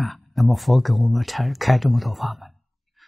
啊，那么佛给我们开开这么多法门，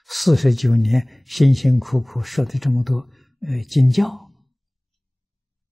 四十九年辛辛苦苦说的这么多呃经教，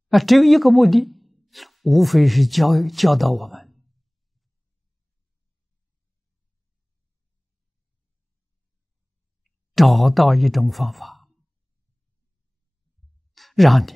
啊，只有一个目的，无非是教教导我们。找到一种方法，让你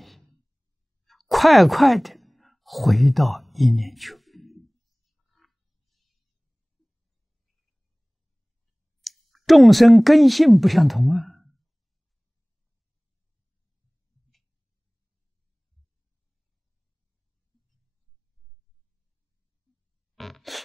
快快的回到一念去。众生根性不相同啊，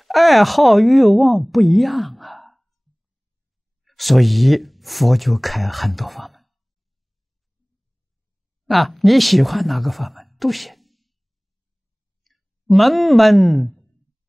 爱好欲望不一样啊，所以。佛就开很多法门啊！你喜欢哪个法门都行，门门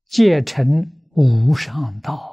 皆成无上道！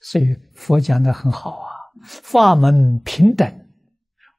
所以佛讲的很好啊，法门平等，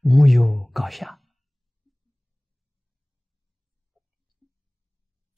无有高下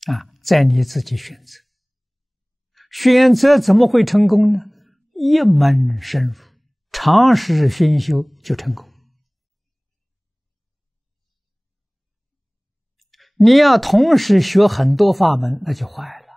啊！在你自己选择，选择怎么会成功呢？一门深入。长时熏修就成功。你要同时学很多法门，那就坏了，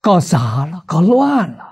搞砸了，搞乱了。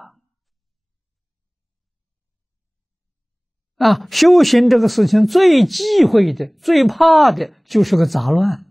啊，修行这个事情最忌讳的、最怕的就是个杂乱，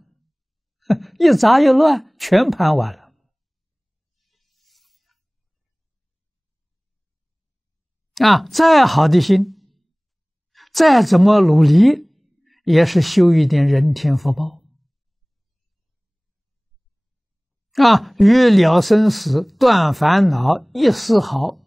一杂一乱，全盘完了。啊，再好的心，再怎么努力，也是修一点人天福报。啊，与了生死、断烦恼一丝毫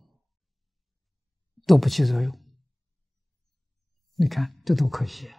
都不起作用。你看，这多可惜啊！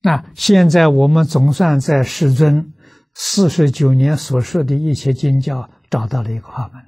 那现在我们总算在世尊四十九年所说的一切经教找到了一个法门。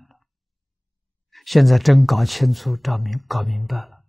现在真搞清楚、找明、搞明白了，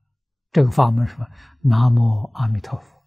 这个法门什么？南无阿弥陀佛，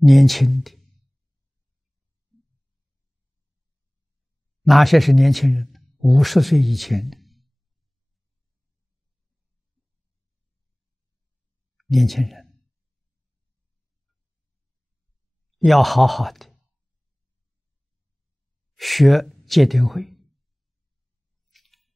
年轻的，哪些是年轻人？五十岁以前的年轻人。要好好的学戒定慧，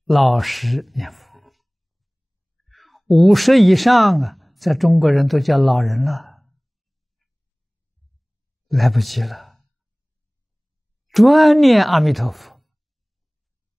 老实念佛。五十以上啊，在中国人都叫老人了，来不及了。专念阿弥陀佛，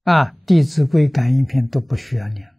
啊，《弟子规》感应篇都不需要念了，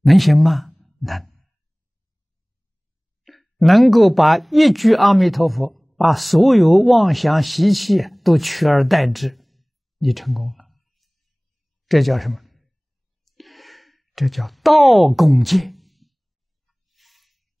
能行吗？能。能够把一句阿弥陀佛，把所有妄想习气都取而代之，你成功了。这叫什么？这叫道共戒。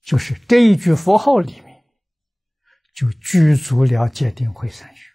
就是这一句佛号里面，就具足了戒定慧三学。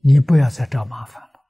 你不要再找麻烦了，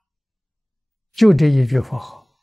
就这一句佛号，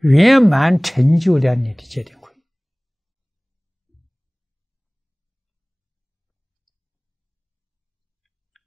圆满成就了你的戒定。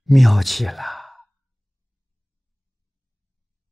妙极了！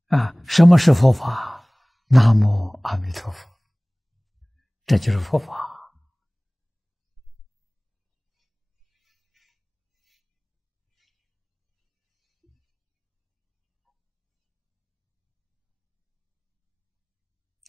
啊，什么是佛法？南无阿弥陀佛，这就是佛法。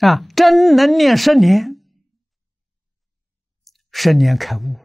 啊，真能念十年，十年开悟了。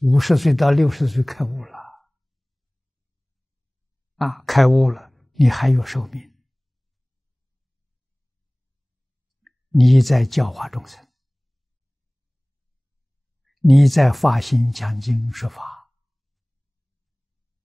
五十岁到六十岁开悟了，啊，开悟了，你还有寿命，你在教化众生，你在发心讲经说法，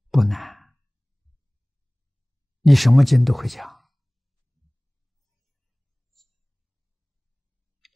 不难，你什么经都会讲，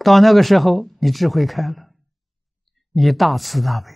到那个时候，你智慧开了，你大慈大悲。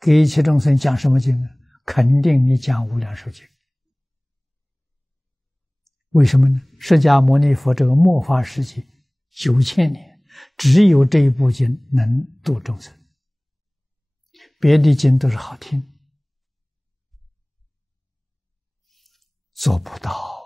给一切众生讲什么经呢？肯定你讲无量寿经，为什么呢？释迦牟尼佛这个末法时期九千年，只有这一部经能度众生，别的经都是好听，做不到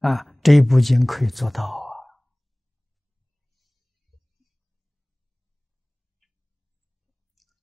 啊！这一部经可以做到啊！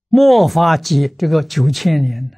末法集这个九千年呢？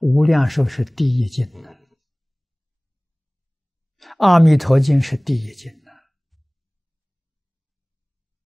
无量寿是第一经的，阿弥陀经是第一经。